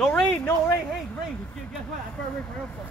No rain, no rain. Hey, rain. Guess what? I found rain for airport.